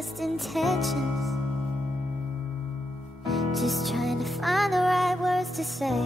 best intentions. Just trying to find the right words to say.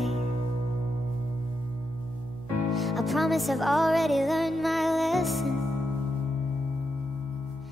I promise I've already learned my lesson.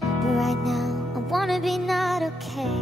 But right now, I wanna be not okay.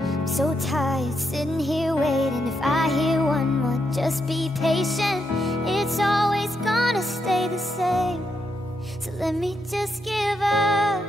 I'm so tired sitting here waiting. If I hear one more, just be patient. It's always gonna stay the same. So let me just give up.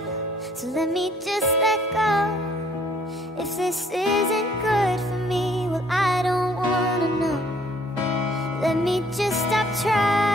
So let me just let go. If this isn't good for me, well, I don't wanna know. Let me just stop trying.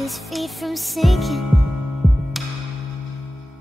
These feet from sinking.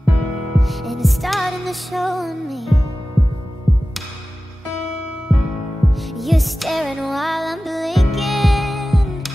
And it's starting to show on me. You're staring while I'm blinking.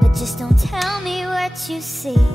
But just don't tell me what you see.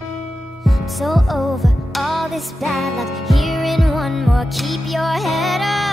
I'm so over all this bad luck. Hearing one more, keep your head up.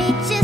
Me just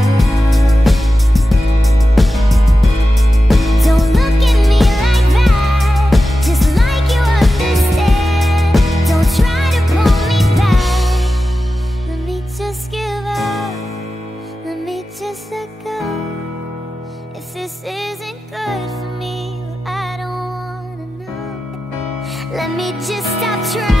Let me just stop trying.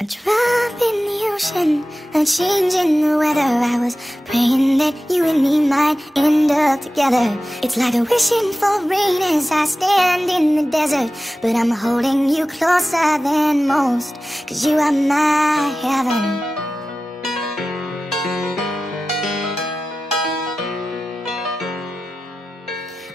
A drop in the ocean, a change in the weather. I was praying that you and me might end up together. It's like a wishing for rain as I stand in the desert. But I'm holding you closer than most, cause you are my heaven.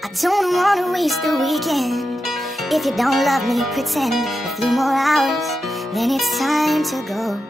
I don't wanna waste the weekend. If you don't love me, pretend a few more hours, then it's time to go.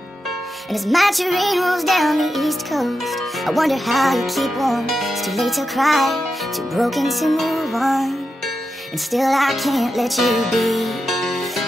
And as my terrain rolls down the east coast, I wonder how you keep warm. It's too late to cry, too broken to move on. And still I can't let you be.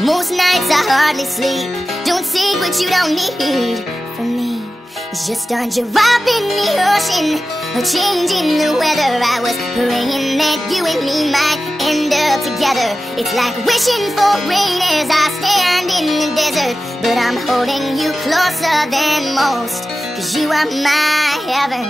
Most nights I hardly sleep. Don't take what you don't need from me. It's just a drop in the ocean, a change in the weather. I was praying that you and me might end up together. It's like wishing for rain as I stand in the desert. But I'm holding you closer than most, cause you are my heaven.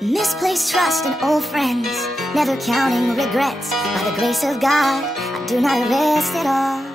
Misplaced trust in old friends, never counting regrets. By the grace of God, I do not rest at all.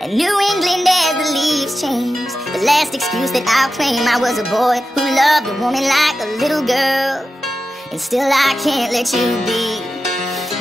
In New England, as the leaves change, the last excuse that I'll claim I was a boy who loved a woman like a little girl. and still I can't let you be.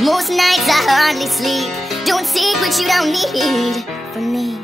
Most nights I hardly sleep. Don't seek what you don't need from me.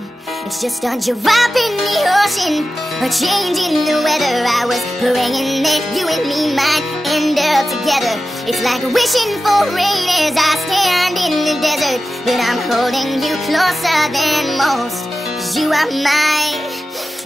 It's just a drop in the ocean, a change in the weather. I was praying that you and me might end up together. It's like wishing for rain as I stand in the desert. But I'm holding you closer than most, cause you are mine.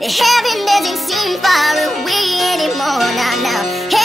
Heaven doesn't seem far away anymore now, now.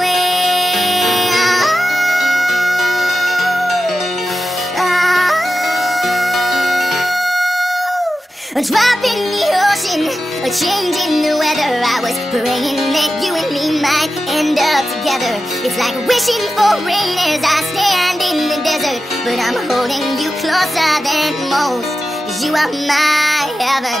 Change in the weather. I was praying that you and me might end up together. It's like wishing for rain as I stand in the desert. But I'm holding you closer than most. Cause you are my heaven.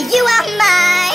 You are my